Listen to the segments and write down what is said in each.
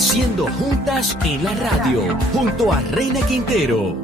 Creciendo juntas en la radio, junto a Reina Quintero.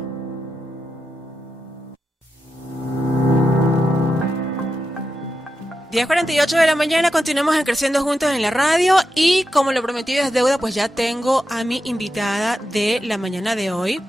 10.48 de la mañana, continuamos en Creciendo Juntos en la radio y como lo prometido es deuda, pues ya tengo a mi invitada de la mañana de hoy.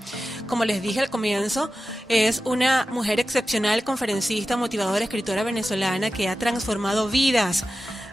Como les dije al comienzo, es una mujer excepcional, conferencista, motivadora, escritora venezolana que ha transformado vidas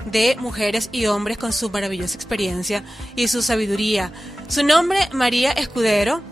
de mujeres y hombres con su maravillosa experiencia y su sabiduría. Su nombre, María Escudero,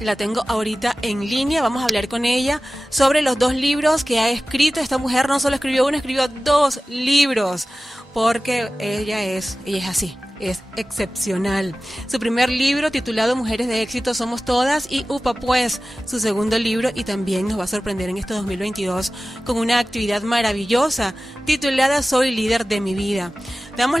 la tengo ahorita en línea. Vamos a hablar con ella sobre los dos libros que ha escrito. Esta mujer no solo escribió uno, escribió dos libros. Porque ella es, ella es así, es excepcional. Su primer libro titulado Mujeres de éxito somos todas y UPA pues su segundo libro y también nos va a sorprender en este 2022 con una actividad maravillosa titulada Soy líder de mi vida. Damos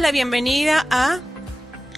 la bienvenida a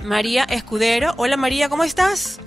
María Escudero. Hola María, ¿cómo estás?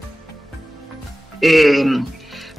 Eh,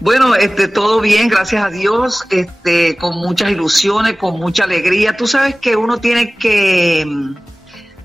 bueno, este, todo bien, gracias a Dios, este, con muchas ilusiones, con mucha alegría. Tú sabes que uno tiene que,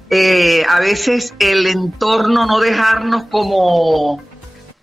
eh, a veces el entorno no dejarnos como,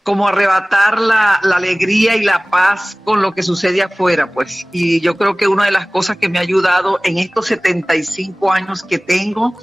como arrebatar la, la, alegría y la paz con lo que sucede afuera, pues. Y yo creo que una de las cosas que me ha ayudado en estos 75 años que tengo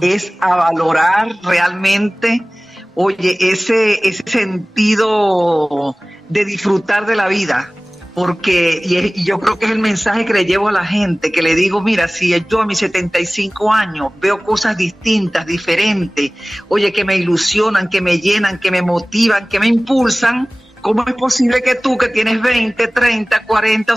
es a valorar realmente oye, ese, ese sentido de disfrutar de la vida, porque y, yo creo que es el mensaje que le llevo a la gente, que le digo, mira, si yo a mis 75 años veo cosas distintas, diferentes, oye, que me ilusionan, que me llenan, que me motivan, que me impulsan, ¿cómo es posible que tú que tienes 20, 30, 40 o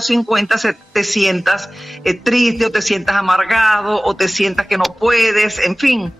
50 te sientas eh, triste o te sientas amargado o te sientas que no puedes, en fin?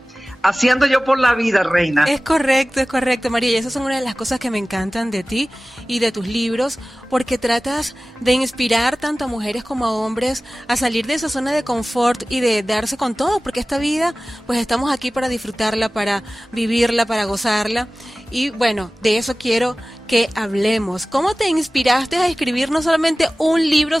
Haciendo yo por la vida, reina. Es correcto, es correcto, María. Y esas son una de las cosas que me encantan de ti y de tus libros, porque tratas de inspirar tanto a mujeres como a hombres a salir de esa zona de confort y de darse con todo, porque esta vida, pues estamos aquí para disfrutarla, para vivirla, para gozarla. Y bueno, de eso quiero que hablemos. ¿Cómo te inspiraste a escribir no solamente un libro,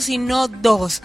sino dos?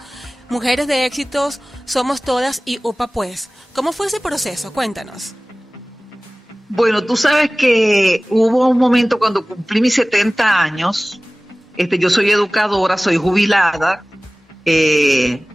Mujeres de éxitos somos todas y UPA pues. ¿Cómo fue ese proceso? Cuéntanos. Bueno, tú sabes que hubo un momento cuando cumplí mis 70 años, este, yo soy educadora, soy jubilada, eh,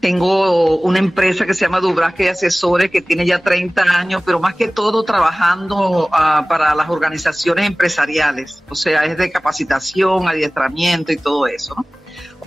tengo una empresa que se llama Dubrasque y Asesores que tiene ya 30 años, pero más que todo trabajando ah, para las organizaciones empresariales, o sea, es de capacitación, adiestramiento y todo eso, ¿no?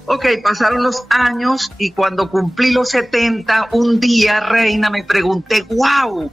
Ok, pasaron los años y cuando cumplí los 70, un día, Reina, me pregunté, wow,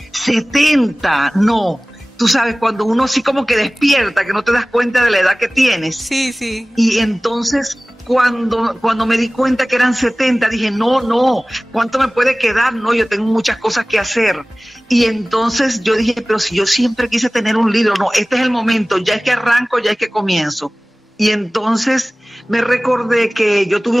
70, no. Tú sabes, cuando uno así como que despierta, que no te das cuenta de la edad que tienes. Sí, sí. Y entonces cuando, cuando me di cuenta que eran 70, dije, no, no, ¿cuánto me puede quedar? No, yo tengo muchas cosas que hacer. Y entonces yo dije, pero si yo siempre quise tener un libro, no, este es el momento, ya es que arranco, ya es que comienzo. Y entonces me recordé que yo tuve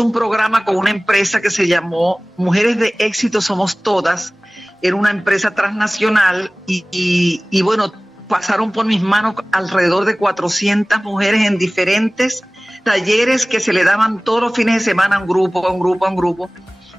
un programa con una empresa que se llamó Mujeres de Éxito Somos Todas. Era una empresa transnacional y, bueno, pasaron por mis manos alrededor de 400 mujeres en diferentes talleres que se le daban todos los fines de semana a un grupo, a un grupo, a un grupo.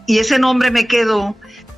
Y ese nombre me quedó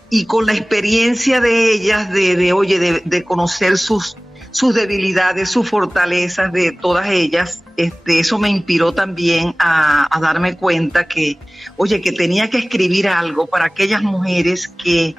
y con la experiencia de ellas, de, oye, de conocer sus sus debilidades, sus fortalezas de todas ellas, este, eso me inspiró también a, darme cuenta que, oye, que tenía que escribir algo para aquellas mujeres que,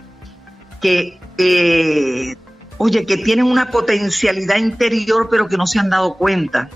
que eh, oye, que tienen una potencialidad interior pero que no se han dado cuenta.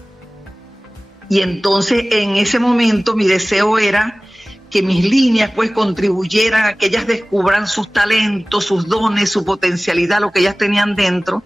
Y entonces en ese momento mi deseo era que mis líneas pues contribuyeran a que ellas descubran sus talentos, sus dones, su potencialidad, lo que ellas tenían dentro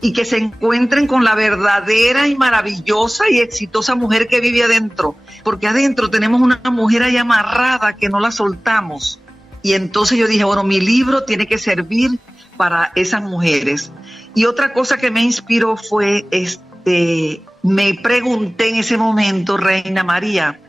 y que se encuentren con la verdadera y maravillosa y exitosa mujer que vive adentro, porque adentro tenemos una mujer ahí amarrada que no la soltamos. Y entonces yo dije, bueno, mi libro tiene que servir para esas mujeres. Y otra cosa que me inspiró fue, este, me pregunté en ese momento, Reina María,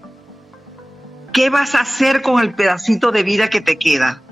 ¿qué vas a hacer con el pedacito de vida que te queda?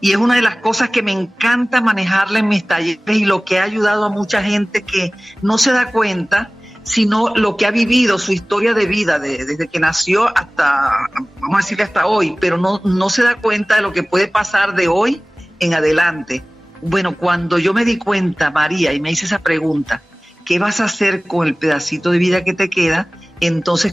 Y es una de las cosas que me encanta manejarla en mis talleres y lo que ha ayudado a mucha gente que no se da cuenta, sino lo que ha vivido, su historia de vida, desde que nació hasta, vamos a decir hasta hoy, pero no, no se da cuenta de lo que puede pasar de hoy en adelante. bueno, cuando yo me di cuenta, María, y me hice esa pregunta, ¿qué vas a hacer con el pedacito de vida que te queda? Entonces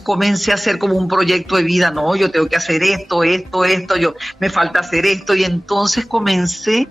comencé a hacer como un proyecto de vida, no, yo tengo que hacer esto, esto, esto, yo me falta hacer esto, y entonces comencé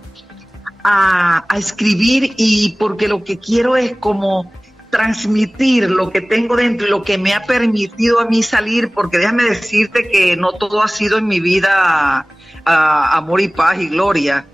a, escribir y porque lo que quiero es como transmitir lo que tengo dentro lo que me ha permitido a mí salir, porque déjame decirte que no todo ha sido en mi vida amor y paz y gloria.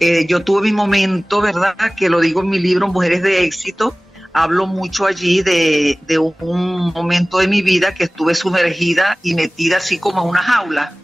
Eh, yo tuve mi momento, ¿verdad? Que lo digo en mi libro Mujeres de Éxito. Hablo mucho allí de, un momento de mi vida que estuve sumergida y metida así como en una jaula.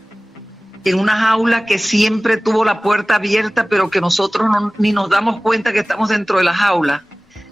En una jaula que siempre tuvo la puerta abierta, pero que nosotros ni nos damos cuenta que estamos dentro de la jaula.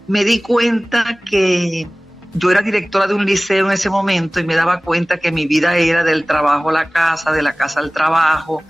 Me di cuenta que yo era directora de un liceo en ese momento y me daba cuenta que mi vida era del trabajo a la casa, de la casa al trabajo.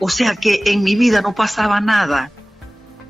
O sea que en mi vida no pasaba nada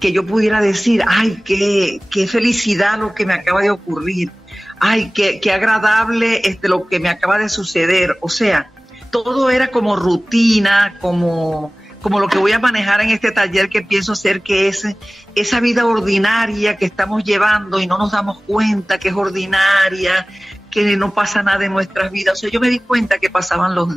que yo pudiera decir, ay, qué, qué felicidad lo que me acaba de ocurrir, ay, qué, qué agradable este, lo que me acaba de suceder. O sea, todo era como rutina, como como lo que voy a manejar en este taller que pienso hacer, que es esa vida ordinaria que estamos llevando y no nos damos cuenta que es ordinaria, que no pasa nada en nuestras vidas. O sea, yo me di cuenta que pasaban los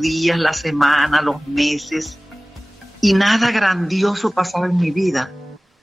días, la semana, los meses, y nada grandioso pasaba en mi vida.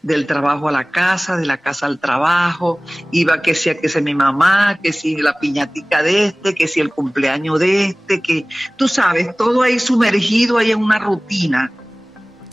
Del trabajo a la casa, de la casa al trabajo, iba que sea que sea mi mamá, que si la piñatica de este, que si el cumpleaños de este, que tú sabes, todo ahí sumergido ahí en una rutina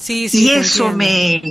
y eso me...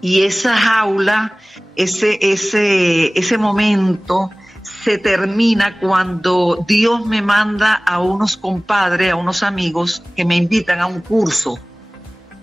Y esa jaula, ese, ese, ese momento se termina cuando Dios me manda a unos compadres, a unos amigos que me invitan a un curso.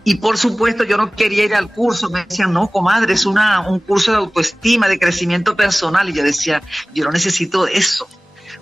Y por supuesto yo no quería ir al curso, me decían, no, comadre, es una, un curso de autoestima, de crecimiento personal. Y yo decía, yo no necesito eso.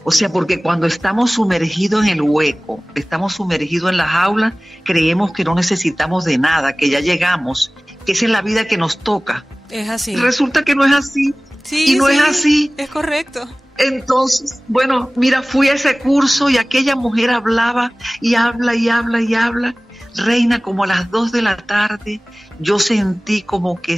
O sea, porque cuando estamos sumergidos en el hueco, estamos sumergidos en la jaula, creemos que no necesitamos de nada, que ya llegamos, que esa es la vida que nos toca. Es así. Resulta que no es así. Sí, y no es así. Es correcto. Entonces, bueno, mira, fui a ese curso y aquella mujer hablaba y habla y habla y habla. Reina, como a las dos de la tarde, yo sentí como que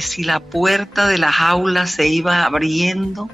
si la puerta de la jaula se iba abriendo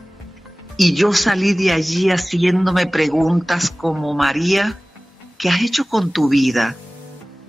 y yo salí de allí haciéndome preguntas como, María, ¿qué has hecho con tu vida?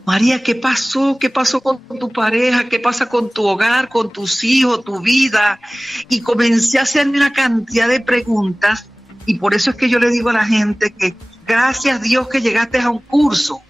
María, ¿qué pasó? ¿Qué pasó con tu pareja? ¿Qué pasa con tu hogar, con tus hijos, tu vida? Y comencé a hacerme una cantidad de preguntas y por eso es que yo le digo a la gente que gracias a Dios que llegaste a un curso,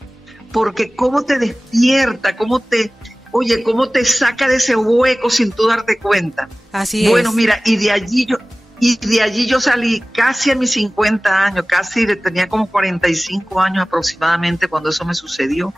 porque cómo te despierta, cómo te, oye, cómo te saca de ese hueco sin tú darte cuenta. Así es. Bueno, mira, y de allí yo, y de allí yo salí casi a mis 50 años, casi tenía como 45 años aproximadamente cuando eso me sucedió,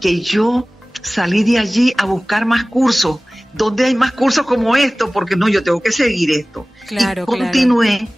que yo salí de allí a buscar más cursos. ¿Dónde hay más cursos como esto? Porque no, yo tengo que seguir esto. Claro, y continué.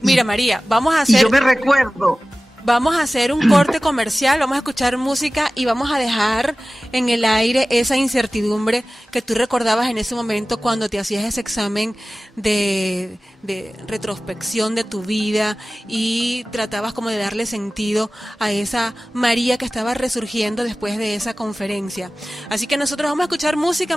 Mira, María, vamos a hacer. Y yo me recuerdo Vamos a hacer un corte comercial, vamos a escuchar música y vamos a dejar en el aire esa incertidumbre que tú recordabas en ese momento cuando te hacías ese examen de, de retrospección de tu vida y tratabas como de darle sentido a esa María que estaba resurgiendo después de esa conferencia. Así que nosotros vamos a escuchar música,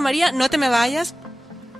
María, no te me vayas.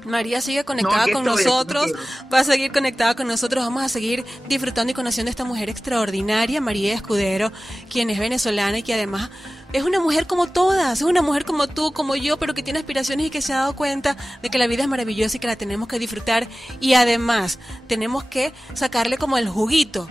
María sigue conectada con nosotros, va a seguir conectada con nosotros, vamos a seguir disfrutando y conociendo a esta mujer extraordinaria, María Escudero, quien es venezolana y que además es una mujer como todas, es una mujer como tú, como yo, pero que tiene aspiraciones y que se ha dado cuenta de que la vida es maravillosa y que la tenemos que disfrutar. Y además tenemos que sacarle como el juguito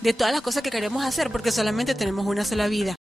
de todas las cosas que queremos hacer porque solamente tenemos una sola vida.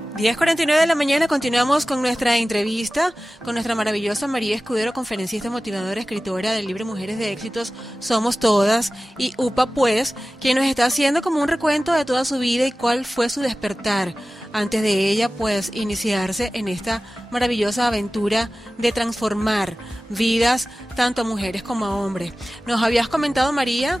10.49 de la mañana continuamos con nuestra entrevista con nuestra maravillosa María Escudero, conferencista motivadora, escritora del libro Mujeres de Éxitos Somos Todas y UPA Pues, quien nos está haciendo como un recuento de toda su vida y cuál fue su despertar antes de ella pues iniciarse en esta maravillosa aventura de transformar vidas tanto a mujeres como a hombres. Nos habías comentado María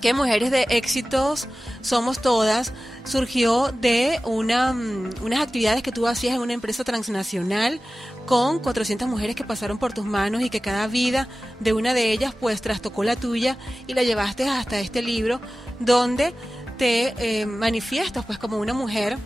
que Mujeres de Éxitos Somos Todas surgió de mm, unas actividades que tú hacías en una empresa transnacional con 400 mujeres que pasaron por tus manos y que cada vida de una de ellas pues trastocó la tuya y la llevaste hasta este libro donde te eh, manifiestas pues como una mujer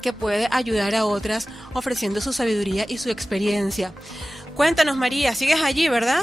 que puede ayudar a otras ofreciendo su sabiduría y su experiencia. Cuéntanos, María, sigues allí, ¿verdad?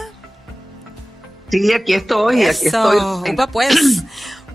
Sí, aquí estoy, aquí estoy. Upa pues.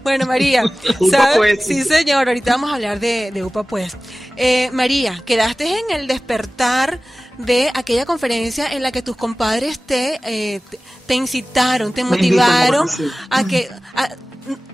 Bueno, María, pues. sí señor, ahorita vamos a hablar de, de UPA pues. Eh, María, quedaste en el despertar de aquella conferencia en la que tus compadres te, eh, te, incitaron, te motivaron a que...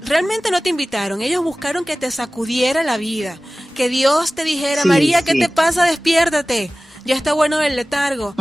realmente no te invitaron, ellos buscaron que te sacudiera la vida, que Dios te dijera, María, ¿qué te pasa? Despiértate, ya está bueno el letargo.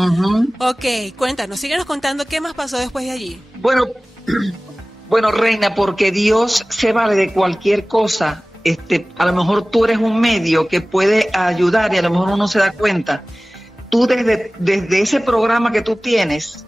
Ok, cuéntanos, síguenos contando qué más pasó después de allí. Bueno, bueno, Reina, porque Dios se vale de cualquier cosa. Este, a lo mejor tú eres un medio que puede ayudar y a lo mejor uno se da cuenta tú desde, desde ese programa que tú tienes,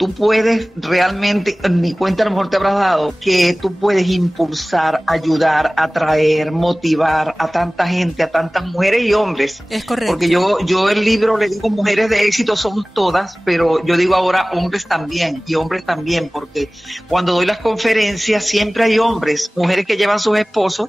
tú puedes realmente, mi cuenta a lo mejor te habrás dado, que tú puedes impulsar, ayudar, atraer, motivar a tanta gente, a tantas mujeres y hombres. Es correcto. Porque yo, yo el libro le digo mujeres de éxito somos todas, pero yo digo ahora hombres también y hombres también, porque cuando doy las conferencias siempre hay hombres, mujeres que llevan sus esposos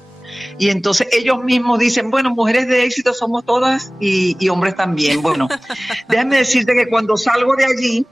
y entonces ellos mismos dicen, bueno, mujeres de éxito somos todas y, hombres también. Bueno, déjame decirte que cuando salgo de allí,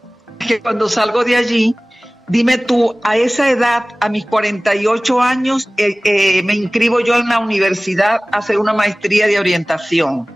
que cuando salgo de allí, dime tú, a esa edad, a mis 48 años, eh, eh, me inscribo yo en la universidad a hacer una maestría de orientación.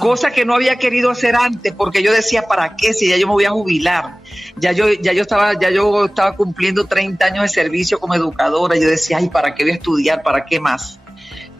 Cosa que no había querido hacer antes, porque yo decía, ¿para qué? Si ya yo me voy a jubilar. Ya yo, ya yo estaba, ya yo estaba cumpliendo 30 años de servicio como educadora. Yo decía, ay, ¿para qué voy a estudiar? ¿Para qué más?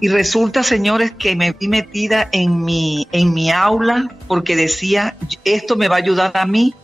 Y resulta, señores, que me vi metida en mi, en mi aula porque decía, esto me va a ayudar a mí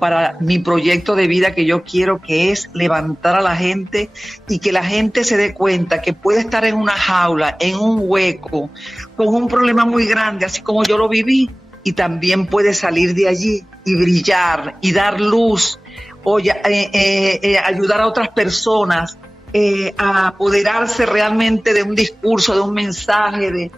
para mi proyecto de vida que yo quiero, que es levantar a la gente y que la gente se dé cuenta que puede estar en una jaula, en un hueco, con un problema muy grande, así como yo lo viví, y también puede salir de allí y brillar y dar luz, o eh, eh, eh, ayudar a otras personas eh, a apoderarse realmente de un discurso, de un mensaje, de,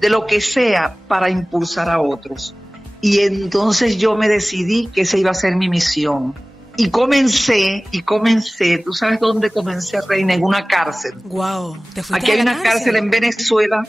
de lo que sea para impulsar a otros. Y entonces yo me decidí que esa iba a ser mi misión. Y comencé, y comencé, ¿tú sabes dónde comencé, Reina? En una cárcel. Wow, Aquí hay una cárcel? en Venezuela.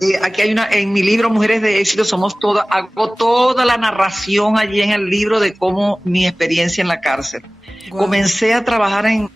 Eh, aquí hay una, en mi libro Mujeres de Éxito Somos Todas, hago toda la narración allí en el libro de cómo mi experiencia en la cárcel. Comencé a trabajar en,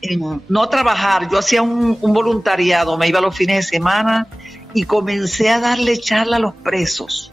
no trabajar, yo hacía un, voluntariado, me iba los fines de semana y comencé a darle charla a los presos.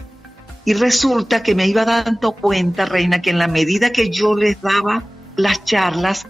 Y resulta que me iba dando cuenta, Reina, que en la medida que yo les daba las charlas,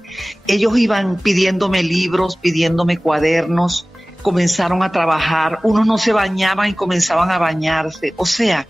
ellos iban pidiéndome libros, pidiéndome cuadernos, comenzaron a trabajar, unos no se bañaban y comenzaban a bañarse. O sea,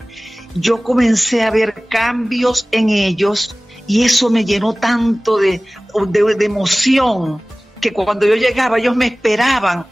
yo comencé a ver cambios en ellos y eso me llenó tanto de, de, emoción que cuando yo llegaba ellos me esperaban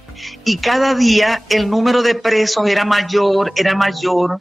y cada día el número de presos era mayor, era mayor.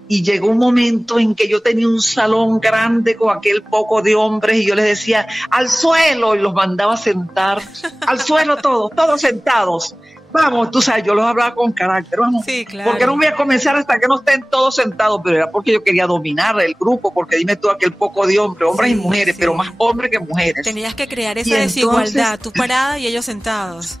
Y llegó un momento en que yo tenía un salón grande con aquel poco de hombres y yo les decía, al suelo, y los mandaba a sentar, al suelo todos, todos sentados. Vamos, tú sabes, yo los hablaba con carácter, vamos. Sí, claro. Porque no voy a comenzar hasta que no estén todos sentados, pero era porque yo quería dominar el grupo, porque dime tú aquel poco de hombres, hombres y mujeres, pero más hombres que mujeres. Tenías que crear esa desigualdad, tú parada y ellos sentados.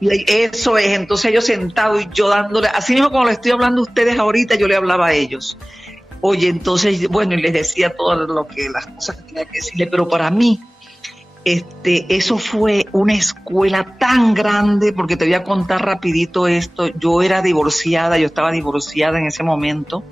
Y eso es, entonces ellos sentados y yo dándole, así mismo como le estoy hablando a ustedes ahorita, yo le hablaba a ellos. Oye, entonces, bueno, y les decía todo lo que, las cosas que tenía que decirle, pero para mí, este, eso fue una escuela tan grande, porque te voy a contar rapidito esto, yo era divorciada, yo estaba divorciada en ese momento,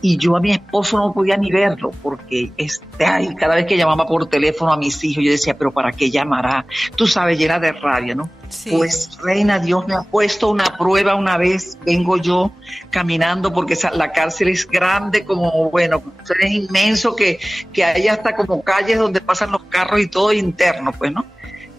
y yo a mi esposo no podía ni verlo, porque este, ay, cada vez que llamaba por teléfono a mis hijos, yo decía, pero ¿para qué llamará? Tú sabes, llena de rabia, ¿no? Pues, Reina, Dios me ha puesto una prueba una vez, vengo yo caminando porque la cárcel es grande, como, bueno, es inmenso, que, que hay hasta como calles donde pasan los carros y todo interno, pues, ¿no?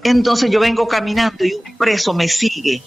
Entonces yo vengo caminando y un preso me sigue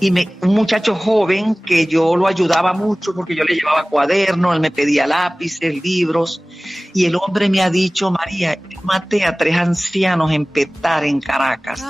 y me, un muchacho joven que yo lo ayudaba mucho porque yo le llevaba cuadernos, él me pedía lápices, libros, y el hombre me ha dicho, María, yo maté a tres ancianos en Petar, en Caracas.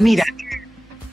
Mira,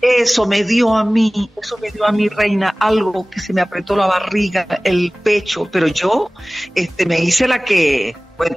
eso me dio a mí, eso me dio a mi reina algo que se me apretó la barriga, el pecho, pero yo este, me hice la que bueno,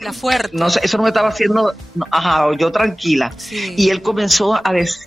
la fuerte. No sé, eso no me estaba haciendo, ajá, yo tranquila. Y él comenzó a,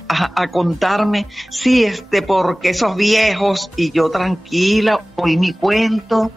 a, contarme, sí, este, porque esos viejos, y yo tranquila, oí mi cuento,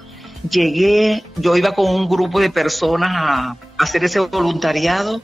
llegué, yo iba con un grupo de personas a hacer ese voluntariado,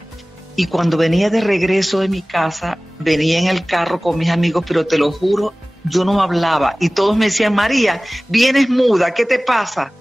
y cuando venía de regreso de mi casa, venía en el carro con mis amigos, pero te lo juro, yo no hablaba, y todos me decían, María, vienes muda, ¿qué te pasa?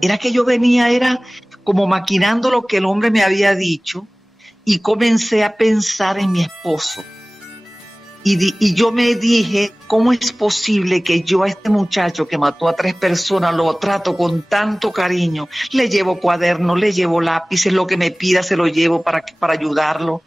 Era que yo venía, era como maquinando lo que el hombre me había dicho y comencé a pensar en mi esposo. Y, yo me dije, ¿cómo es posible que yo a este muchacho que mató a tres personas lo trato con tanto cariño? Le llevo cuadernos, le llevo lápices, lo que me pida se lo llevo para, para ayudarlo.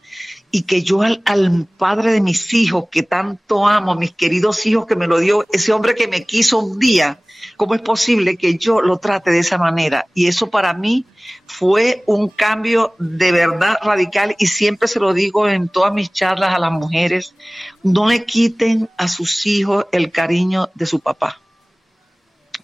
Y que yo al, padre de mis hijos, que tanto amo, mis queridos hijos que me lo dio, ese hombre que me quiso un día, ¿cómo es posible que yo lo trate de esa manera? Y eso para mí fue un cambio de verdad radical y siempre se lo digo en todas mis charlas a las mujeres, no le quiten a sus hijos el cariño de su papá.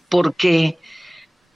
Porque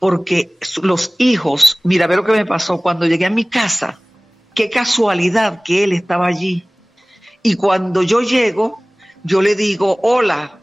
porque los hijos, mira, ve lo que me pasó cuando llegué a mi casa, qué casualidad que él estaba allí. Y cuando yo llego, yo le digo, hola,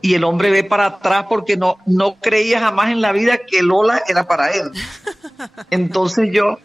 y el hombre ve para atrás porque no, no creía jamás en la vida que Lola era para él. Entonces yo,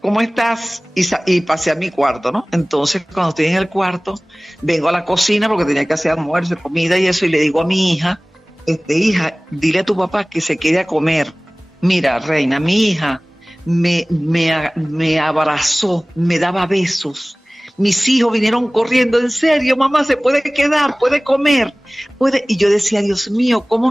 ¿cómo estás? Y, pasé a mi cuarto, ¿no? Entonces cuando estoy en el cuarto, vengo a la cocina porque tenía que hacer almuerzo, comida y eso, y le digo a mi hija, este, hija, dile a tu papá que se quede a comer. Mira, reina, mi hija me, me, me abrazó, me daba besos, mis hijos vinieron corriendo, en serio, mamá, se puede quedar, puede comer, puede. Y yo decía, Dios mío, ¿cómo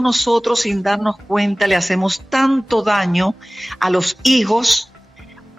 nosotros sin darnos cuenta le hacemos tanto daño a los hijos?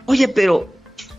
Oye, pero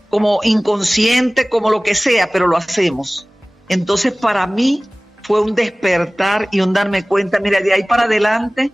como inconsciente, como lo que sea, pero lo hacemos. Entonces, para mí fue un despertar y un darme cuenta, mira, de ahí para adelante,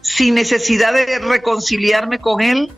sin necesidad de reconciliarme con él,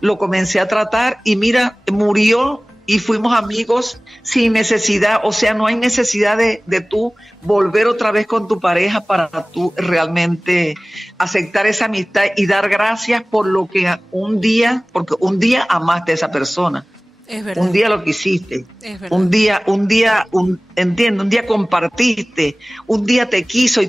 lo comencé a tratar y mira, murió y fuimos amigos sin necesidad, o sea, no hay necesidad de, de, tú volver otra vez con tu pareja para tú realmente aceptar esa amistad y dar gracias por lo que un día, porque un día amaste a esa persona. Es verdad. Un día lo quisiste. Es verdad. Un día, un día, un, entiendo, un día compartiste, un día te quiso y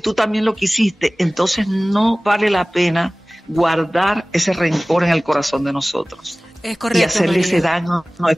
tú también lo quisiste. Entonces no vale la pena guardar ese rencor en el corazón de nosotros. Es correcto. Y hacerle ese daño a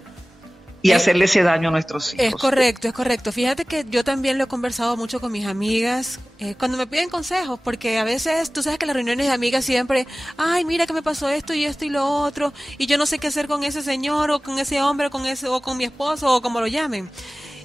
y hacerle ese daño a nuestros hijos. Es correcto, es correcto. Fíjate que yo también lo he conversado mucho con mis amigas eh, cuando me piden consejos, porque a veces tú sabes que las reuniones de amigas siempre, ay, mira que me pasó esto y esto y lo otro, y yo no sé qué hacer con ese señor o con ese hombre o con ese o con mi esposo o como lo llamen.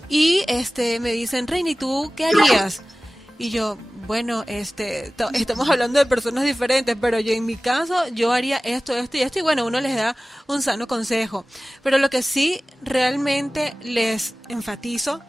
Y este me dicen, Reina, ¿y tú qué harías? Y yo, bueno, este, estamos hablando de personas diferentes, pero yo en mi caso, yo haría esto, esto y esto, y bueno, uno les da un sano consejo. Pero lo que sí realmente les enfatizo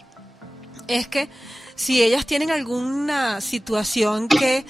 es que si ellas tienen alguna situación que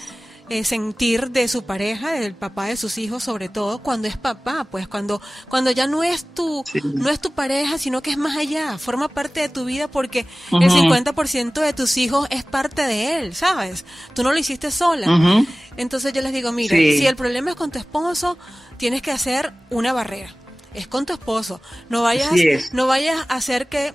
eh, sentir de su pareja, del papá de sus hijos, sobre todo cuando es papá, pues cuando cuando ya no es tu no es tu pareja, sino que es más allá, forma parte de tu vida porque el 50% de tus hijos es parte de él, ¿sabes? Tú no lo hiciste sola. Entonces yo les digo, mira, si el problema es con tu esposo, tienes que hacer una barrera. Es con tu esposo. No vayas no vayas a hacer que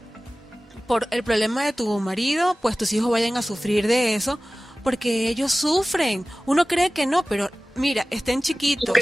por el problema de tu marido, pues tus hijos vayan a sufrir de eso porque ellos sufren. Uno cree que no, pero mira, estén chiquitos,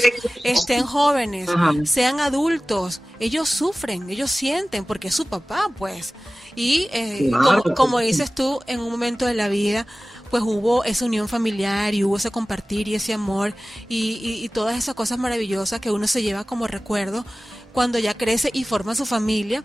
estén jóvenes, sean adultos, ellos sufren, ellos sienten, porque es su papá, pues. Y eh, como, dices tú, en un momento de la vida, pues hubo esa unión familiar y hubo ese compartir y ese amor y, y todas esas cosas maravillosas que uno se lleva como recuerdo cuando ya crece y forma su familia.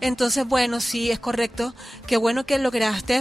Entonces, bueno, sí, es correcto. Qué bueno que lograste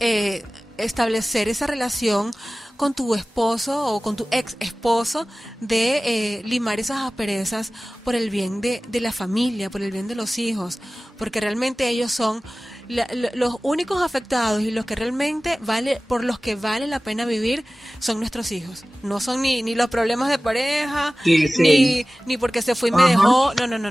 eh, establecer esa relación con tu esposo o con tu ex esposo de eh, limar esas asperezas por el bien de, de, la familia, por el bien de los hijos, porque realmente ellos son los únicos afectados y los que realmente vale por los que vale la pena vivir son nuestros hijos. No son ni, ni los problemas de pareja, Ni, ni porque se fue y me dejó. No, no, no,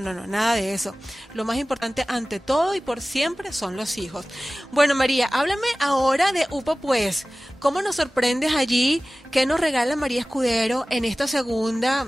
no, no, nada de eso. Lo más importante ante todo y por siempre son los hijos. Bueno, María, háblame ahora de UPA Pues. ¿Cómo nos sorprendes allí? ¿Qué nos regala María Escudero en esta segunda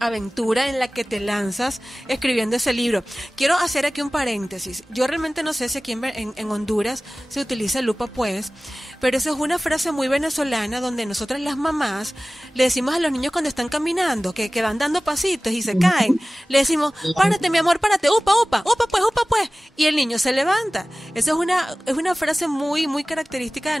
aventura en la que te lanzas escribiendo ese libro. Quiero hacer aquí un paréntesis. Yo realmente no sé si aquí en, Honduras se utiliza lupa pues, pero esa es una frase muy venezolana donde nosotras las mamás le decimos a los niños cuando están caminando, que, que van dando pasitos y se caen, le decimos, párate mi amor, párate, upa, upa, upa pues, upa pues, y el niño se levanta. Esa es una, es una frase muy, muy característica de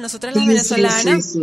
nosotras las venezolanas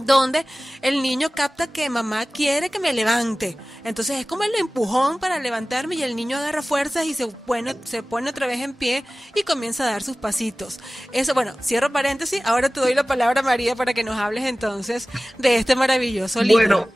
donde el niño capta que mamá quiere que me levante. Entonces es como el empujón para levantarme y el niño agarra fuerzas y se pone, se pone otra vez en pie y comienza a dar sus pasitos. Eso, bueno, cierro paréntesis. Ahora te doy la palabra, María, para que nos hables entonces de este maravilloso libro.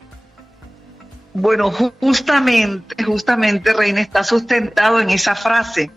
Bueno, bueno justamente, justamente, Reina, está sustentado en esa frase.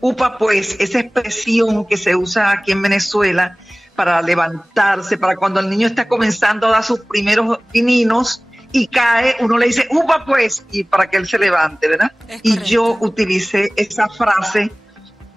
Upa, pues, esa expresión que se usa aquí en Venezuela para levantarse, para cuando el niño está comenzando a dar sus primeros pininos y cae, uno le dice, upa pues, y para que él se levante, ¿verdad? Y yo utilicé esa frase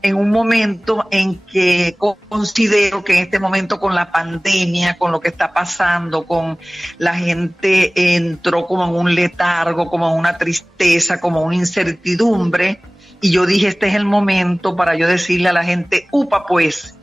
en un momento en que considero que en este momento con la pandemia, con lo que está pasando, con la gente entró como en un letargo, como en una tristeza, como una incertidumbre, y yo dije, este es el momento para yo decirle a la gente, upa pues,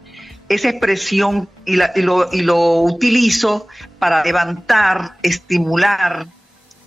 esa expresión y, lo, y lo utilizo para levantar, estimular,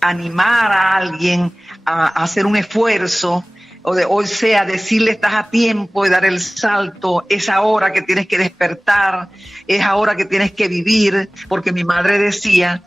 animar a alguien a, hacer un esfuerzo, o, de, o sea, decirle estás a tiempo de dar el salto, es ahora que tienes que despertar, es ahora que tienes que vivir, porque mi madre decía,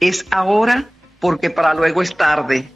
es ahora porque para luego es tarde.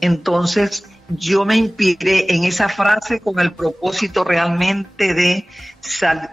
Entonces, yo me inspiré en esa frase con el propósito realmente de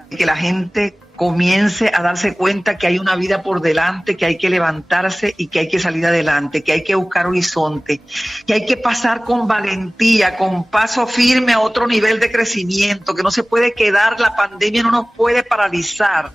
que la gente comience a darse cuenta que hay una vida por delante, que hay que levantarse y que hay que salir adelante, que hay que buscar horizonte, que hay que pasar con valentía, con paso firme a otro nivel de crecimiento, que no se puede quedar, la pandemia no nos puede paralizar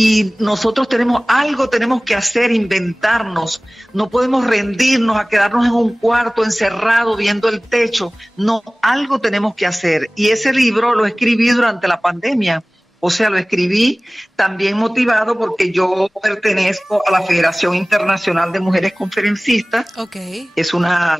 y nosotros tenemos algo, tenemos que hacer, inventarnos. No podemos rendirnos a quedarnos en un cuarto encerrado viendo el techo. No, algo tenemos que hacer. Y ese libro lo escribí durante la pandemia. O sea, lo escribí también motivado porque yo pertenezco a la Federación Internacional de Mujeres Conferencistas. Okay. Es una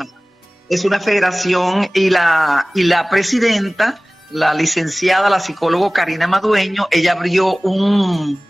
es una federación y la y la presidenta, la licenciada, la psicóloga Karina Madueño, ella abrió un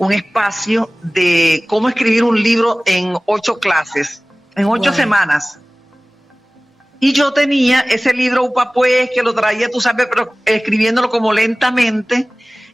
un espacio de cómo escribir un libro en ocho clases, en ocho semanas. Y yo tenía ese libro UPA pues, que lo traía, tú sabes, pero escribiéndolo como lentamente,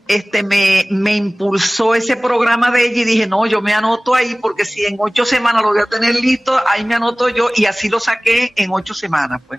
este me, me impulsó ese programa de ella y dije, no, yo me anoto ahí porque si en ocho semanas lo voy a tener listo, ahí me anoto yo y así lo saqué en ocho semanas, pues.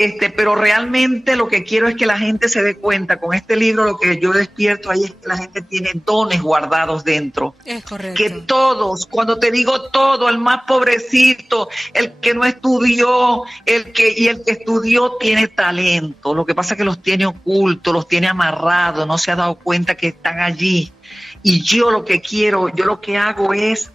Este, pero realmente lo que quiero es que la gente se dé cuenta con este libro, lo que yo despierto ahí es que la gente tiene dones guardados dentro. Es correcto. Que todos, cuando te digo todo, el más pobrecito, el que no estudió, el que y el que estudió tiene talento. Lo que pasa es que los tiene ocultos, los tiene amarrados, no se ha dado cuenta que están allí. Y yo lo que quiero, yo lo que hago es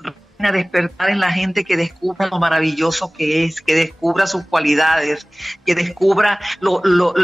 a despertar en la gente que descubra lo maravilloso que es, que descubra sus cualidades, que descubra lo,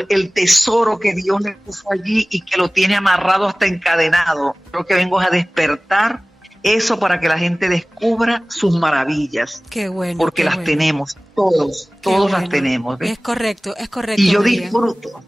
el tesoro que Dios le puso allí y que lo tiene amarrado hasta encadenado. Creo que vengo a despertar eso para que la gente descubra sus maravillas. Qué bueno. Porque las tenemos, todos, todos las tenemos. Es correcto, es correcto. Y yo disfruto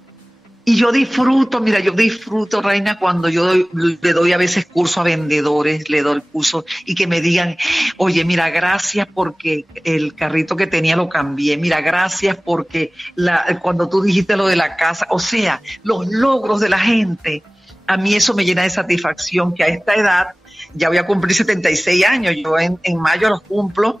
y yo disfruto, mira, yo disfruto, Reina, cuando yo le doy a veces curso a vendedores, le doy curso y que me digan, oye, mira, gracias porque el carrito que tenía lo cambié, mira, gracias porque la, cuando tú dijiste lo de la casa, o sea, los logros de la gente, a mí eso me llena de satisfacción que a esta edad ya voy a cumplir 76 años, yo en, en mayo los cumplo,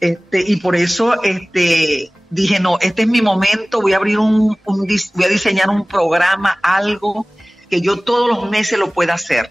este, y por eso este, dije, no, este es mi momento, voy a abrir un, voy a diseñar un programa, algo que yo todos los meses lo pueda hacer.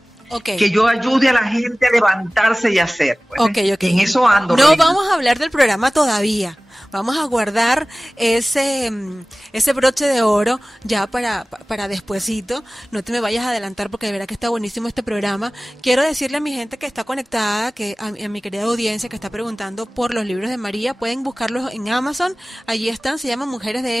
Que yo ayude a la gente a levantarse y hacer. Pues. En eso ando. No vamos a hablar del programa todavía. Vamos a guardar ese, mm, ese broche de oro ya para, para despuesito. No te me vayas a adelantar porque de verdad que está buenísimo este programa. Quiero decirle a mi gente que está conectada, que a, mi querida audiencia que está preguntando por los libros de María, pueden buscarlos en Amazon. Allí están, se llaman Mujeres de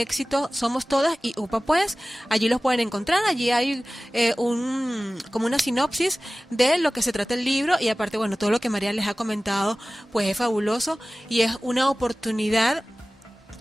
Éxito, Somos Todas y UPA Pues. Allí los pueden encontrar. Allí hay eh, un, como una sinopsis de lo que se trata el libro y aparte, bueno, todo lo que María les ha comentado, pues es fabuloso y es una oportunidad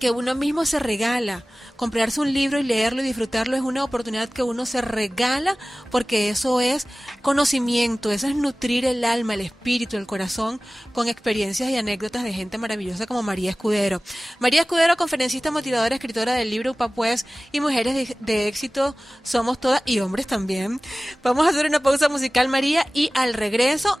que uno mismo se regala. Comprarse un libro y leerlo y disfrutarlo es una oportunidad que uno se regala porque eso es conocimiento, eso es nutrir el alma, el espíritu, el corazón con experiencias y anécdotas de gente maravillosa como María Escudero. María Escudero, conferencista, motivadora, escritora del libro Upa Pues y Mujeres de, de Éxito Somos Todas y hombres también. Vamos a hacer una pausa musical, María, y al regreso,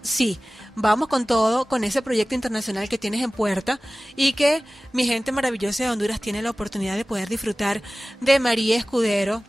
sí vamos con todo, con ese proyecto internacional que tienes en puerta y que mi gente maravillosa de Honduras tiene la oportunidad de poder disfrutar de María Escudero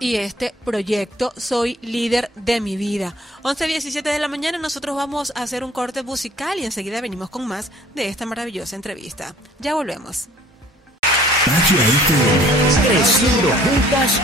y este proyecto Soy líder de mi vida. 11.17 de la mañana nosotros vamos a hacer un corte musical y enseguida venimos con más de esta maravillosa entrevista. Ya volvemos.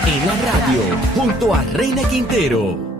En la radio, junto a Reina Quintero.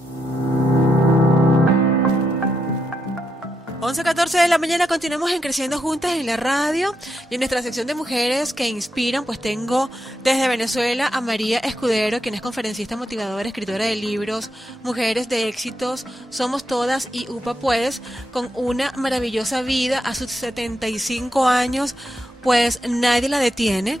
11.14 de la mañana continuamos en Creciendo Juntas en la radio y en nuestra sección de mujeres que inspiran, pues tengo desde Venezuela a María Escudero, quien es conferencista motivadora, escritora de libros, Mujeres de Éxitos, Somos Todas y UPA Pues, con una maravillosa vida a sus 75 años, pues nadie la detiene.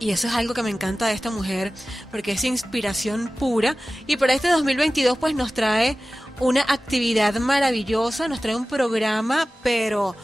Y eso es algo que me encanta de esta mujer, porque es inspiración pura. Y para este 2022 pues nos trae una actividad maravillosa, nos trae un programa, pero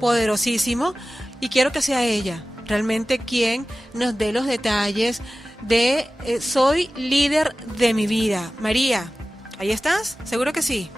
poderosísimo, y quiero que sea ella realmente quien nos dé los detalles de eh, Soy líder de mi vida. María, ¿ahí estás? ¿Seguro que sí?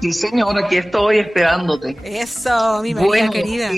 Sí, señor, aquí estoy esperándote. Eso, mi María querida.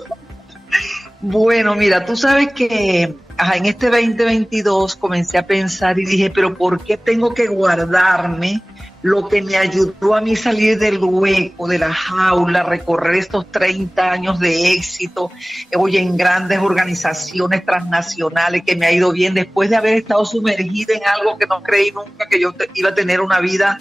bueno, mira, tú sabes que en este 2022 comencé a pensar y dije, pero ¿por qué tengo que guardarme lo que me ayudó a mí salir del hueco, de la jaula, recorrer estos 30 años de éxito, hoy en grandes organizaciones transnacionales, que me ha ido bien después de haber estado sumergida en algo que no creí nunca que yo iba a tener una vida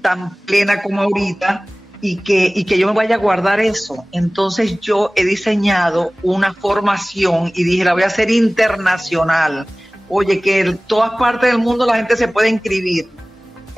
tan plena como ahorita y que, y que yo me vaya a guardar eso. Entonces yo he diseñado una formación y dije, la voy a hacer internacional. Oye, que en todas partes del mundo la gente se puede inscribir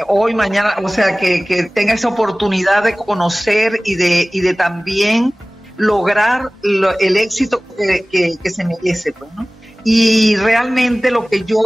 hoy, mañana, o sea, que, tenga esa oportunidad de conocer y de, y de también lograr el éxito que, se merece, pues, ¿no? Y realmente lo que yo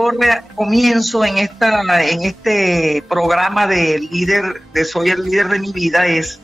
comienzo en esta, en este programa de líder, de soy el líder de mi vida, es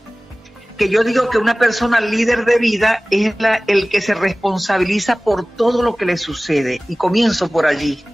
que yo digo que una persona líder de vida es la, el que se responsabiliza por todo lo que le sucede. Y comienzo por allí.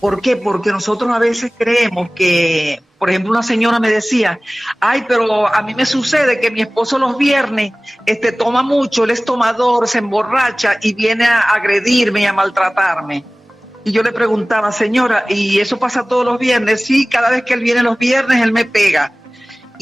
¿Por qué? Porque nosotros a veces creemos que por ejemplo, una señora me decía, ay, pero a mí me sucede que mi esposo los viernes este, toma mucho, él es tomador, se emborracha y viene a agredirme y a maltratarme. Y yo le preguntaba, señora, ¿y eso pasa todos los viernes? Sí, cada vez que él viene los viernes, él me pega.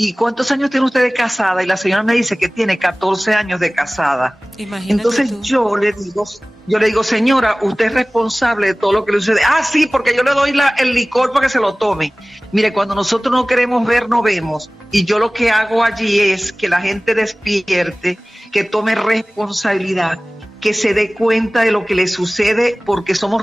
¿Y cuántos años tiene usted de casada? Y la señora me dice que tiene 14 años de casada. Entonces yo le digo, yo le digo, señora, usted es responsable de todo lo que le sucede. Ah, sí, porque yo le doy el licor para que se lo tome. Mire, cuando nosotros no queremos ver, no vemos. Y yo lo que hago allí es que la gente despierte, que tome responsabilidad, que se dé cuenta de lo que le sucede, porque somos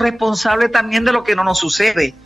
responsables también de lo que no nos sucede.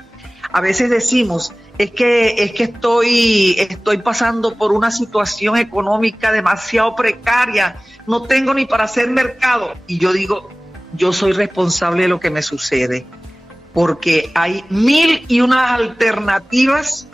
A veces decimos, es que, es que estoy, estoy pasando por una situación económica demasiado precaria, no tengo ni para hacer mercado. Y yo digo, yo soy responsable de lo que me sucede, porque hay mil y unas alternativas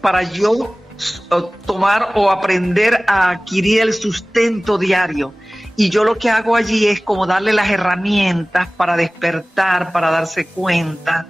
para yo tomar o aprender a adquirir el sustento diario. Y yo lo que hago allí es como darle las herramientas para despertar, para darse cuenta,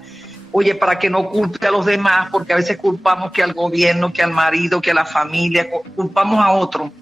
oye, para que no culpe a los demás, porque a veces culpamos que al gobierno, que al marido, que a la familia, culpamos a otro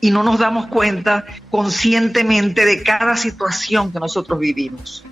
y no nos damos cuenta conscientemente de cada situación que nosotros vivimos.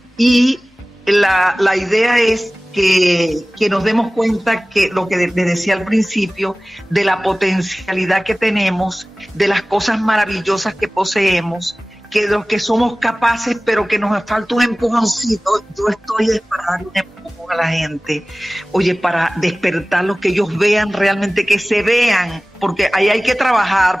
Y la, idea es que, que, nos demos cuenta que lo que les decía al principio, de la potencialidad que tenemos, de las cosas maravillosas que poseemos, que los que somos capaces, pero que nos falta un empujoncito. Yo estoy para dar un empujón a la gente, oye, para despertar lo que ellos vean realmente, que se vean, porque ahí hay que trabajar,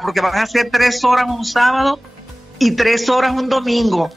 porque van a ser tres horas un sábado y tres horas un domingo.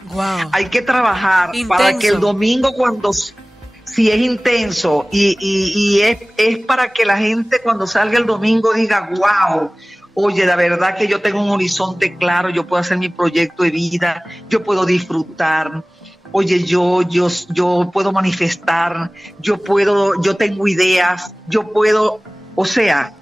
Hay que trabajar para que el domingo cuando si es intenso y, y, y es, es, para que la gente cuando salga el domingo diga, wow, oye, la verdad que yo tengo un horizonte claro, yo puedo hacer mi proyecto de vida, yo puedo disfrutar, oye, yo, yo, yo puedo manifestar, yo puedo, yo tengo ideas, yo puedo, o sea,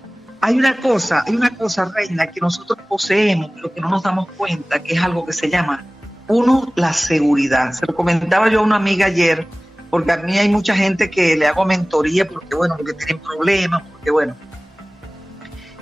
hay una cosa, hay una cosa, Reina, que nosotros poseemos, pero que no nos damos cuenta, que es algo que se llama, uno, la seguridad. Se lo comentaba yo a una amiga ayer, porque a mí hay mucha gente que le hago mentoría porque, bueno, porque tienen problemas, porque, bueno.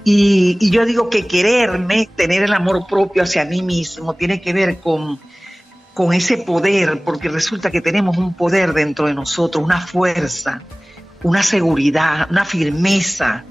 Y, y yo digo que quererme, tener el amor propio hacia mí mismo, tiene que ver con, con ese poder, porque resulta que tenemos un poder dentro de nosotros, una fuerza, una seguridad, una firmeza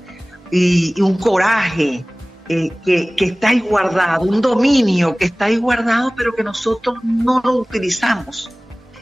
y, un coraje eh, que, está ahí guardado, un dominio que está guardado, pero que nosotros no lo utilizamos.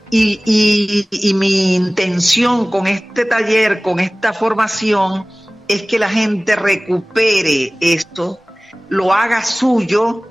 Y, y, mi intención con este taller, con esta formación, es que la gente recupere esto, lo haga suyo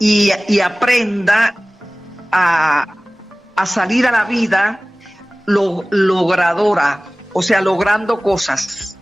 y, aprenda a, salir a la vida logradora, o sea, logrando cosas.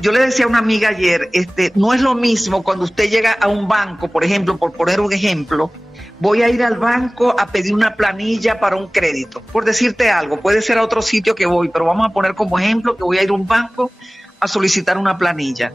Yo le decía a una amiga ayer, este, no es lo mismo cuando usted llega a un banco, por ejemplo, por poner un ejemplo, voy a ir al banco a pedir una planilla para un crédito. Por decirte algo, puede ser a otro sitio que voy, pero vamos a poner como ejemplo que voy a ir a un banco a solicitar una planilla.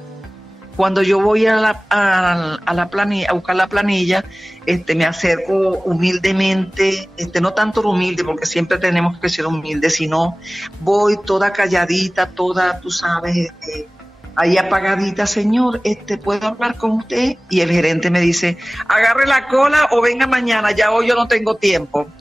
Cuando yo voy a la, a, la planilla, a buscar la planilla, este, me acerco humildemente, este, no tanto humilde, porque siempre tenemos que ser humildes, sino voy toda calladita, toda, tú sabes, este, ahí apagadita, señor, este, ¿puedo hablar con usted? Y el gerente me dice, agarre la cola o venga mañana, ya hoy yo no tengo tiempo.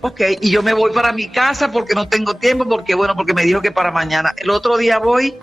Ok, y yo me voy para mi casa porque no tengo tiempo, porque bueno, porque me dijo que para mañana. El otro día voy,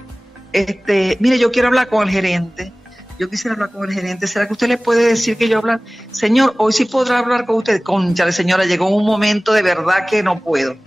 este, mire, yo quiero hablar con el gerente. Yo quisiera hablar con el gerente. ¿Será que usted le puede decir que yo hablar? Señor, hoy sí podrá hablar con usted. Concha, señora, llegó un momento de verdad que no puedo.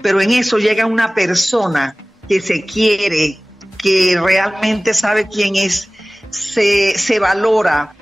Pero en eso llega una persona que se quiere, que realmente sabe quién es, se, se valora,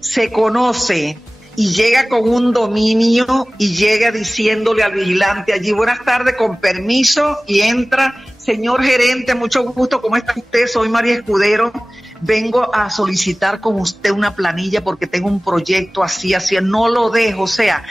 se conoce y llega con un dominio y llega diciéndole al vigilante allí, buenas tardes, con permiso, y entra, señor gerente, mucho gusto, ¿cómo está usted? Soy María Escudero, vengo a solicitar con usted una planilla porque tengo un proyecto así, así, no lo dejo, o sea,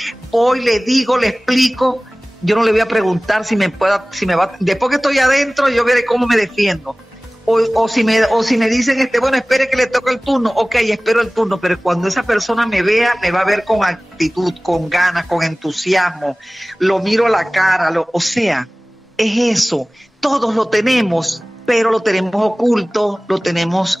hoy le digo, le explico, yo no le voy a preguntar si me pueda, si me va, después que estoy adentro, yo veré cómo me defiendo o, si me, o si me dicen, este, bueno, espere que le toque el turno, ok, espero el turno, pero cuando esa persona me vea, me va a ver con actitud, con ganas, con entusiasmo, lo miro a la cara, lo, o sea, es eso, todos lo tenemos, pero lo tenemos oculto, lo tenemos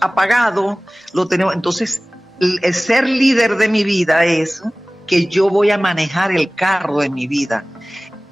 apagado, lo tenemos, entonces, el ser líder de mi vida es que yo voy a manejar el carro de mi vida.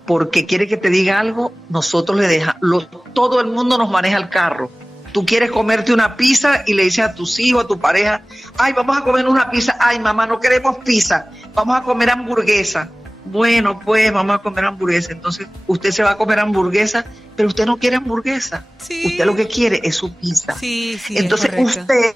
Porque quiere que te diga algo, nosotros le dejamos, todo el mundo nos maneja el carro, Tú quieres comerte una pizza y le dices a tus hijos, a tu pareja, ay, vamos a comer una pizza. Ay, mamá, no queremos pizza, vamos a comer hamburguesa. Bueno, pues vamos a comer hamburguesa. Entonces, usted se va a comer hamburguesa, pero usted no quiere hamburguesa. Usted lo que quiere es su pizza. Sí, sí, Entonces, usted,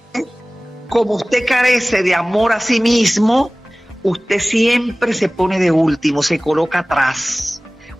como usted carece de amor a sí mismo, usted siempre se pone de último, se coloca atrás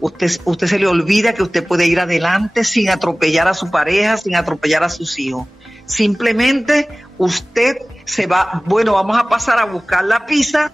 usted, usted se le olvida que usted puede ir adelante sin atropellar a su pareja, sin atropellar a sus hijos. Simplemente usted se va, bueno, vamos a pasar a buscar la pizza,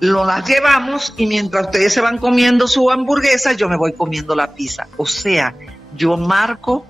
lo las llevamos y mientras ustedes se van comiendo su hamburguesa, yo me voy comiendo la pizza. O sea, yo marco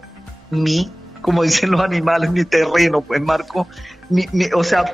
mi, como dicen los animales, mi terreno, pues marco, mi, o sea,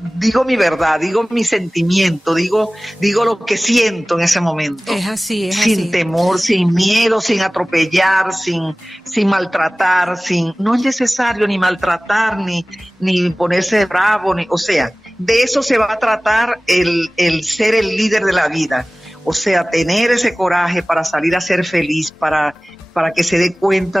digo mi verdad, digo mi sentimiento, digo, digo lo que siento en ese momento. Es así, es sin temor, sin miedo, sin atropellar, sin, sin maltratar, sin, no es necesario ni maltratar, ni, ni ponerse bravo, ni, o sea, de eso se va a tratar el, el ser el líder de la vida. O sea, tener ese coraje para salir a ser feliz, para, para que se dé cuenta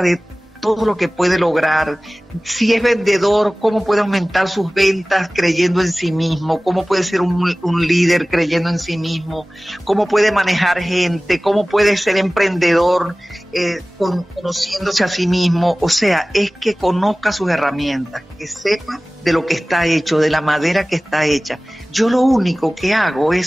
de todo lo que puede lograr. Si es vendedor, cómo puede aumentar sus ventas creyendo en sí mismo, cómo puede ser un, líder creyendo en sí mismo, cómo puede manejar gente, cómo puede ser emprendedor eh, conociéndose a sí mismo. O sea, es que conozca sus herramientas, que sepa de lo que está hecho, de la madera que está hecha. Yo lo único que hago es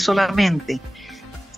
solamente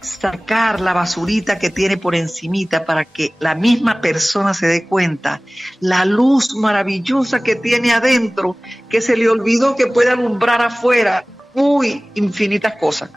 sacar la basurita que tiene por encimita para que la misma persona se dé cuenta la luz maravillosa que tiene adentro, que se le olvidó que puede alumbrar afuera, uy, infinitas cosas.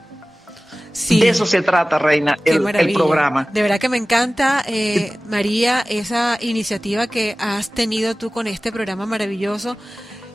Sí. De eso se trata, Reina, el, el, programa. De verdad que me encanta, eh, María, esa iniciativa que has tenido tú con este programa maravilloso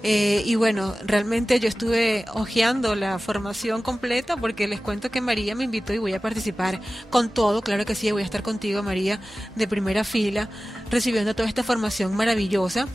eh, y bueno, realmente yo estuve hojeando la formación completa porque les cuento que María me invitó y voy a participar con todo, claro que sí, voy a estar contigo María de primera fila recibiendo toda esta formación maravillosa.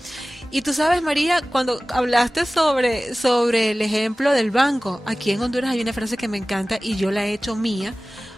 Y tú sabes María, cuando hablaste sobre, sobre el ejemplo del banco, aquí en Honduras hay una frase que me encanta y yo la he hecho mía.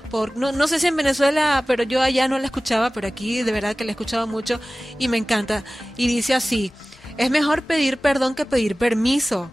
Por, no, no sé si en Venezuela, pero yo allá no la escuchaba, pero aquí de verdad que la he escuchado mucho y me encanta. Y dice así, es mejor pedir perdón que pedir permiso.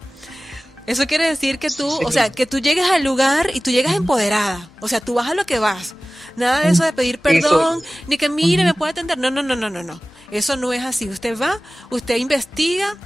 Eso quiere decir que tú, o sea, que tú llegues al lugar y tú llegas empoderada. O sea, tú vas a lo que vas. Nada de eso de pedir perdón, ni que mire, me puede atender. No, no, no, no, no, no. Eso no es así. Usted va, usted investiga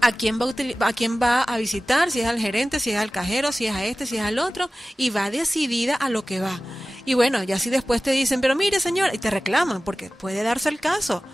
a quién va a, a quién va a visitar, si es al gerente, si es al cajero, si es a este, si es al otro, y va decidida a lo que va. Y bueno, ya si después te dicen, pero mire señor, y te reclaman, porque puede darse el caso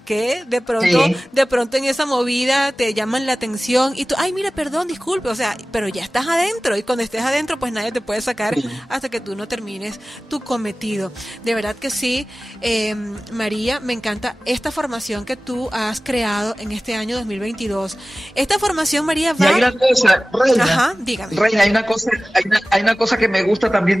que de pronto, de pronto en esa movida te llaman la atención y tú, ay, mira, perdón, disculpe, o sea, pero ya estás adentro y cuando estés adentro, pues nadie te puede sacar hasta que tú no termines tu cometido. De verdad que sí, eh, María, me encanta esta formación que tú has creado en este año 2022. Esta formación, María, va... Y hay una cosa, Reina, Ajá, dígame. Reina, hay una cosa, hay una, hay una cosa que me gusta también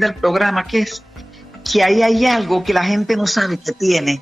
del programa, que es que ahí hay algo que la gente no sabe que tiene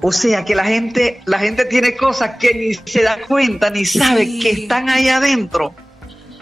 o sea que la gente, la gente tiene cosas que ni se da cuenta ni sabe que están ahí adentro.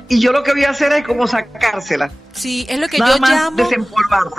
Y yo lo que voy a hacer es como sacárselas. Sí, es lo que yo llamo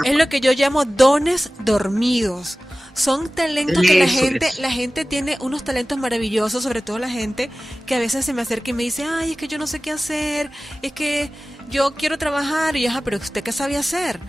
es lo que yo llamo dones dormidos. Son talentos que la gente, la gente tiene unos talentos maravillosos, sobre todo la gente que a veces se me acerca y me dice, ay, es que yo no sé qué hacer, es que yo quiero trabajar, y yo, pero usted qué sabe hacer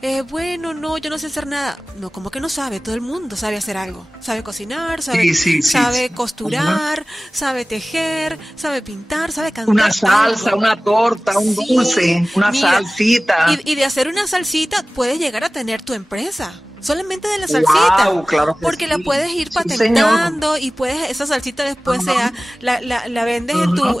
eh, bueno, no, yo no sé hacer nada. No, como que no sabe, todo el mundo sabe hacer algo. Sabe cocinar, sabe, sabe costurar, sabe tejer, sabe pintar, sabe cantar. Una salsa, una torta, un dulce, una salsita. Y, y de hacer una salsita puedes llegar a tener tu empresa solamente de la salsita. porque la puedes ir patentando y puedes, esa salsita después sea, la, la, la vendes en tu,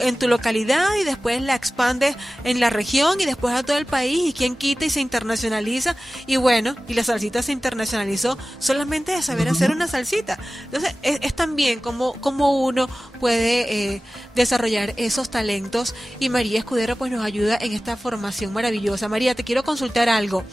en tu localidad y después la expandes en la región y después a todo el país y quien quita y se internacionaliza. Y bueno, y la salsita se internacionalizó solamente de saber hacer una salsita. Entonces, es, también como, como uno puede eh, desarrollar esos talentos y María Escudero pues nos ayuda en esta formación maravillosa. María, te quiero consultar algo.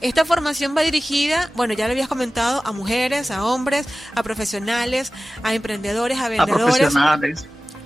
Esta formación va dirigida, bueno, ya lo habías comentado, a mujeres, a hombres, a profesionales, a emprendedores, a vendedores.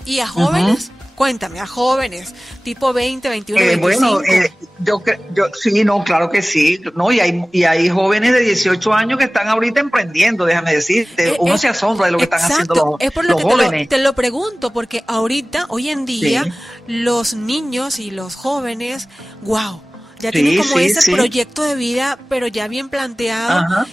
Y a jóvenes. Cuéntame, a jóvenes, tipo 20, 21, eh, Bueno, eh, yo, yo sí, no, claro que sí, no, y hay, y hay jóvenes de 18 años que están ahorita emprendiendo, déjame decirte, eh, uno se asombra de lo que están haciendo los, es por lo que jóvenes. Te lo, pregunto, porque ahorita, hoy en día, los niños y los jóvenes, wow, ya tiene como ese proyecto de vida, pero ya bien planteado.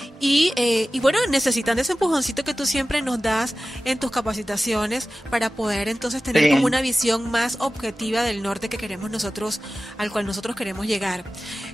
Y, eh, y bueno, necesitan ese empujoncito que tú siempre nos das en tus capacitaciones para poder entonces tener como una visión más objetiva del norte que queremos nosotros, al cual nosotros queremos llegar.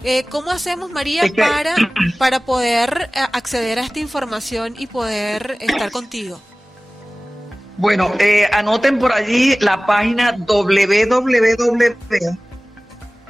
Eh, ¿Cómo hacemos, María, para, para poder eh, acceder a esta información y poder estar contigo? Bueno, anoten por allí la página www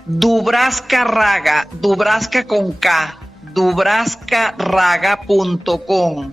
Dubrasca Raga, Dubrasca con K, dubrascaraga.com,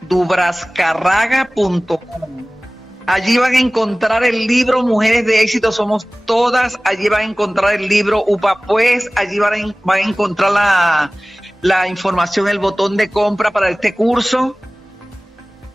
dubrascarraga.com. Allí van a encontrar el libro Mujeres de Éxito Somos Todas, allí van a encontrar el libro UPA Pues, allí van a, van a encontrar la, la información, el botón de compra para este curso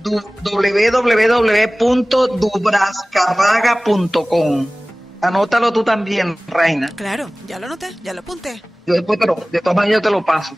www.dubrascarraga.com. Anótalo tú también, Reina. Claro, ya lo anoté, ya lo apunté. Yo después, pero de todas maneras yo te lo paso.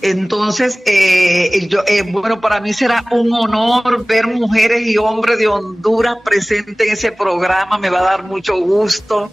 Entonces, eh, yo, eh, bueno, para mí será un honor ver mujeres y hombres de Honduras presentes en ese programa. Me va a dar mucho gusto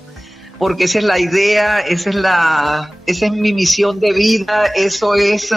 porque esa es la idea, esa es la, esa es mi misión de vida, eso es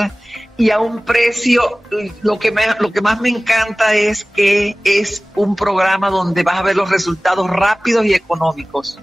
y a un precio, lo que, me, lo que más me encanta es que es un programa donde vas a ver los resultados rápidos y económicos.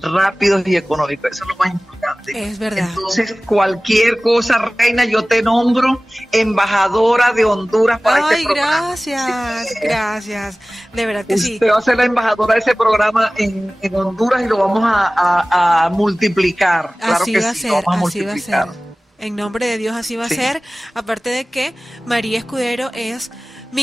rápidos y económicos. Eso es lo más importante. Es verdad. Entonces, cualquier cosa, Reina, yo te nombro embajadora de Honduras para Ay, este programa. gracias, gracias. De verdad que sí. Usted va a ser la embajadora de ese programa en, en Honduras y lo vamos a, a- a multiplicar. Claro que va sí, ser, lo vamos a así va a multiplicar. ser. En nombre de Dios así va a Sí. ser. Aparte de que María Escudero es mi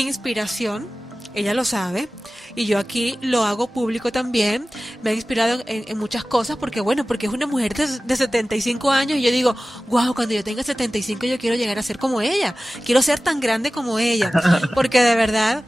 inspiración, ella lo sabe, y yo aquí lo hago público también. Me ha inspirado en, en muchas cosas porque, bueno, porque es una mujer de, de 75 años y yo digo, wow, cuando yo tenga 75 yo quiero llegar a ser como ella, quiero ser tan grande como ella, porque de verdad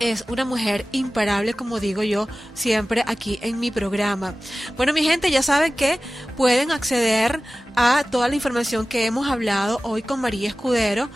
es una mujer imparable, como digo yo siempre aquí en mi programa. Bueno, mi gente, ya saben que pueden acceder a toda la información que hemos hablado hoy con María Escudero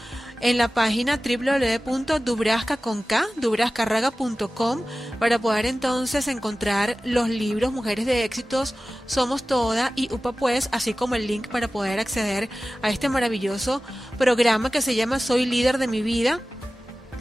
en la página www.dubrasca.com para poder entonces encontrar los libros Mujeres de Éxitos, Somos Toda y Upa Pues, así como el link para poder acceder a este maravilloso programa que se llama Soy líder de mi vida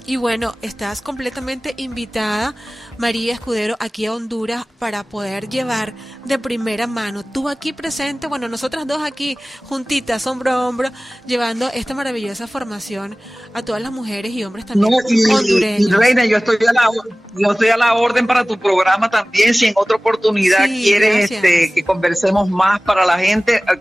y bueno, estás completamente invitada, María Escudero, aquí a Honduras para poder llevar de primera mano, tú aquí presente, bueno, nosotras dos aquí juntitas, hombro a hombro, llevando esta maravillosa formación a todas las mujeres y hombres también No, y, y- hondureños. y, Reina, yo estoy a la yo estoy a la orden para tu programa también. Si en otra oportunidad Sí, quieres este, que conversemos más para la gente, eh,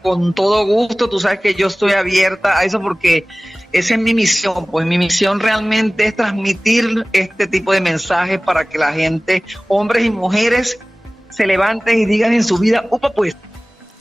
con todo gusto. Tú sabes que yo estoy abierta a eso porque esa es mi misión. Pues mi misión realmente es transmitir este tipo de mensajes para que la gente, hombres y mujeres, se levanten y digan en su vida, upa pues.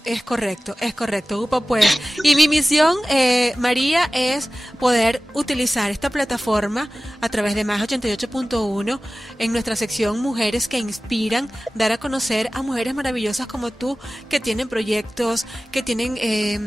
Es correcto, es correcto, Upa, pues. Y mi misión, eh, María, es poder utilizar esta plataforma a través de Más 88.1 en nuestra sección Mujeres que Inspiran, dar a conocer a mujeres maravillosas como tú que tienen proyectos, que tienen eh,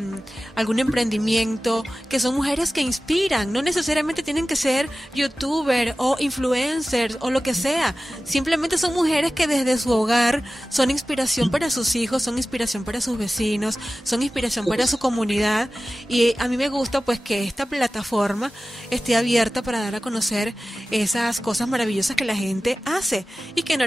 algún emprendimiento, que son mujeres que inspiran. No necesariamente tienen que ser youtuber o influencers o lo que sea. Simplemente son mujeres que desde su hogar son inspiración para sus hijos, son inspiración para sus vecinos, son inspiración para su comunidad y a mí me gusta pues que esta plataforma esté abierta para dar a conocer esas cosas maravillosas que la gente hace y que no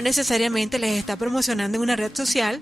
necesariamente les está promocionando en una red social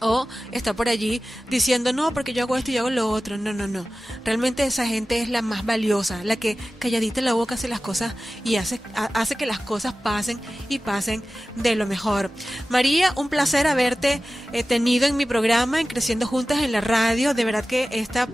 o está por allí diciendo no porque yo hago esto y yo hago lo otro no no no. Realmente esa gente es la más valiosa la que calladita en la boca hace las cosas y hace ha- hace que las cosas pasen y pasen de lo mejor. María un placer haberte eh, tenido en mi programa en creciendo juntas en la radio. De verdad que esta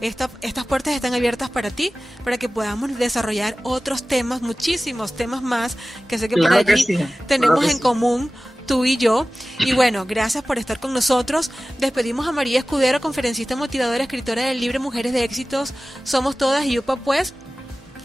esta- estas puertas están abiertas para ti, para que podamos desarrollar otros temas, muchísimos temas más, que sé que Claro por que allí claro tenemos que en sí. común tú y yo. Y bueno, gracias por estar con nosotros. Despedimos a María Escudero, conferencista motivadora, escritora del libro Mujeres de Éxitos, Somos Todas y Upa Pues.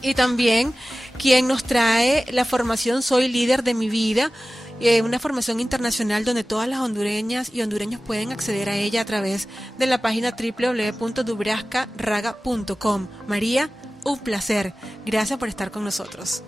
Y también quien nos trae la formación Soy líder de mi vida, eh, una formación internacional donde todas las hondureñas y hondureños pueden acceder a ella a través de la página www.dubrascaraga.com. María, un placer. Gracias por estar con nosotros.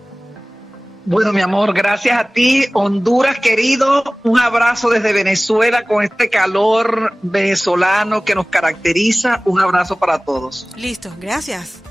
Bueno, mi amor, gracias a ti, Honduras querido. Un abrazo desde Venezuela con este calor venezolano que nos caracteriza. Un abrazo para todos. Listo, gracias.